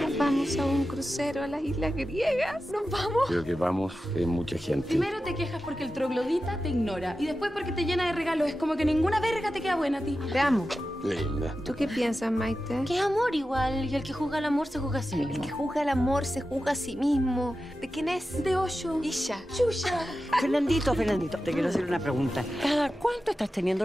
Nos vamos a un crucero a las islas griegas. Nos vamos. Creo que vamos eh, mucha gente. Primero te quejas porque el troglodita te ignora y después porque te llena de regalos. Es como que ninguna verga te queda buena a ti. Te amo. Linda. ¿Tú qué piensas, Maite? Que es amor igual y el que juzga el amor se juzga a sí El mismo. que juzga el amor se juzga a sí mismo. ¿De quién es? De ocho. Isha. Chuya. Fernandito, Fernandito, te quiero hacer una pregunta. ¿Cada cuánto estás teniendo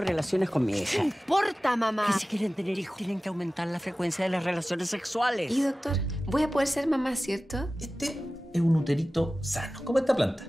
relaciones con mi hija? Importa, mamá. Que si quieren tener hijos, tienen que aumentar la frecuencia de las relaciones sexuales. Y doctor, voy a poder ser mamá, ¿cierto? Este es un uterito sano, como esta planta.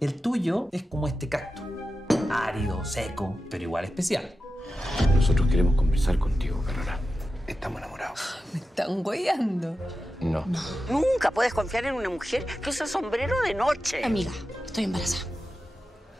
El tuyo es como este cactus. Árido, seco, pero igual especial. Nosotros queremos conversar contigo, Carola. Estamos enamorados. Me están hueando. No. Nunca puedes confiar en una mujer que usa sombrero de noche. Amiga, estoy embarazada.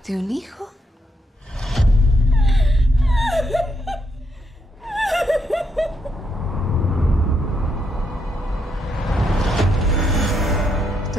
¿De un hijo?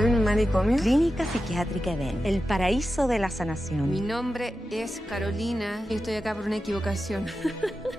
En un manicomio. Clínica Psiquiátrica Eden, el paraíso de la Mi sanación. nombre es Carolina y estoy acá por una equivocación.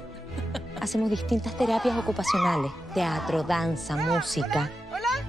Hacemos distintas terapias ocupacionales, teatro, danza, música.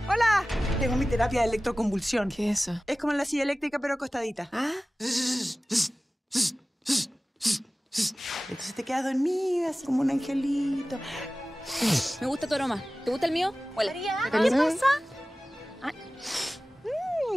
Hola, tengo mi terapia de electroconvulsión. ¿Qué es eso? Es como la silla eléctrica pero acostadita. Ah, Entonces te quedas dormida, así como un angelito. Me gusta tu aroma. ¿Te gusta el mío? Huele. ¿qué pasa?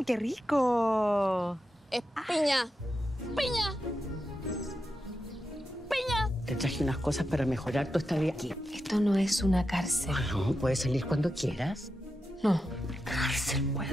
¡Qué rico! Es piña. Piña. Piña. Te traje unas cosas para mejorar tu estadía aquí. Esto no es una cárcel. Ah, no, puedes salir cuando quieras. No, Cárcel, pues.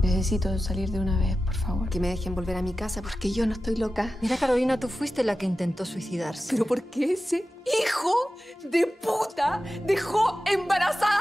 necesito salir de una vez, por favor. Que me dejen volver a mi casa porque yo no estoy loca. Mira, Carolina, tú fuiste la que intentó suicidarse. ¿Pero por qué ese hijo de puta dejó embarazada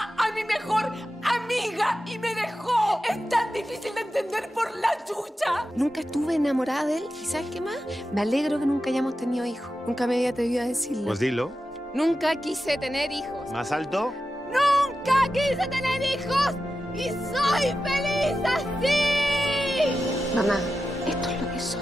por la chucha. Nunca estuve enamorada de él. ¿Y sabes qué más? Me alegro que nunca hayamos tenido hijos. Nunca me había atrevido a decirlo. Pues dilo. Nunca quise tener hijos. Más alto. Nunca quise tener hijos. Y soy feliz así. Mamá, esto es lo que soy.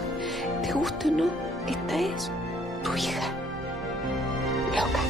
Te guste o no, esta es tu hija. Loca.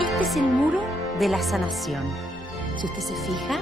Este es el muro de la sanación. Si usted se fija,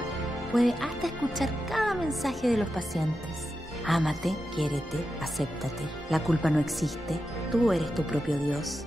puede hasta escuchar cada mensaje de los pacientes. Ámate, quiérete, acéptate. La culpa no existe. Tú eres tu propio Dios.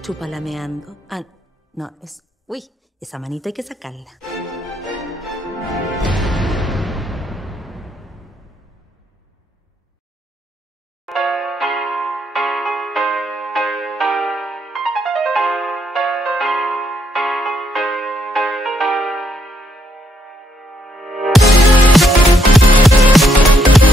Chupa lameando. Ah, no, es. Uy, esa manita hay que sacarla.